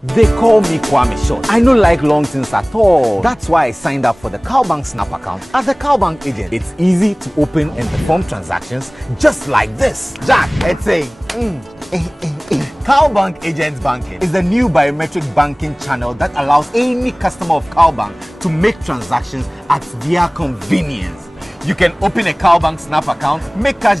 They call me Kwame Short. I don't like long things at all. That's why I signed up for the CalBank Snap account as a CalBank agent. It's easy to open and perform transactions just like this. Jack, it's a mm, eh, eh, eh. CalBank Agents Banking is the new biometric banking channel that allows any customer of CalBank to make transactions at their convenience. You can open a CalBank Snap account, make cash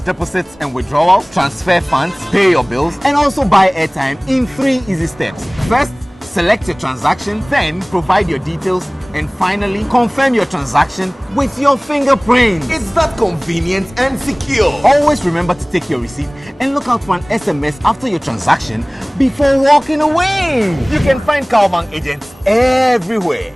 deposits and withdrawals, transfer funds, pay your bills, and also buy airtime in three easy steps. First, select your transaction, then provide your details, and finally, confirm your transaction with your fingerprint. It's that convenient and secure. Always remember to take your receipt and look out for an SMS after your transaction before walking away. You can find CalBank agents everywhere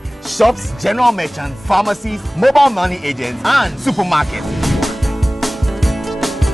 shops, general merchants, pharmacies, mobile money agents, and supermarkets.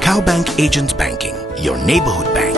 CalBank Agent Banking, your neighborhood bank.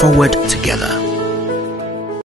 Forward together.